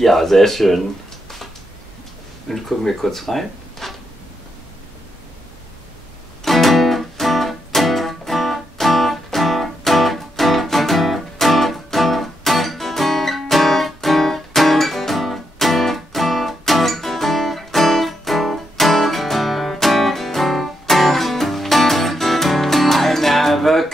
Ja, sehr schön. Und gucken wir kurz rein.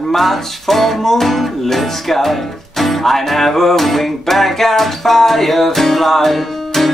Much for moonlit skies. I never winked back at fireflies.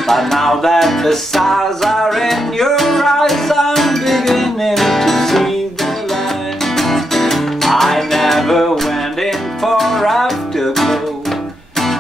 But now that the stars are in your eyes, I'm beginning to see the light. I never went in for afterglow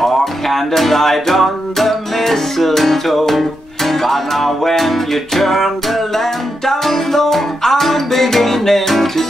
or candlelight on the mistletoe. But now when you turn the lamp down low, I'm beginning to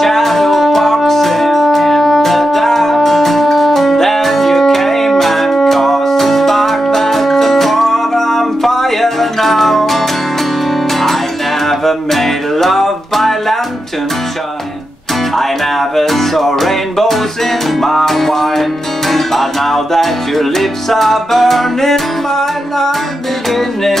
I never made love by lantern shine. I never saw rainbows in my wine. But now that your lips are burning mine, I'm beginning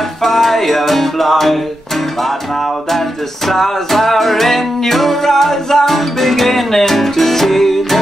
at fireflies But now that the stars are in your eyes I'm beginning to see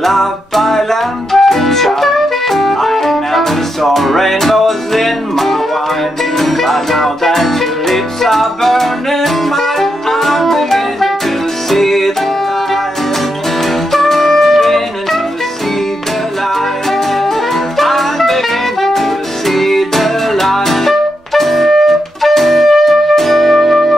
love by violence. I never saw rainbows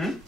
ん？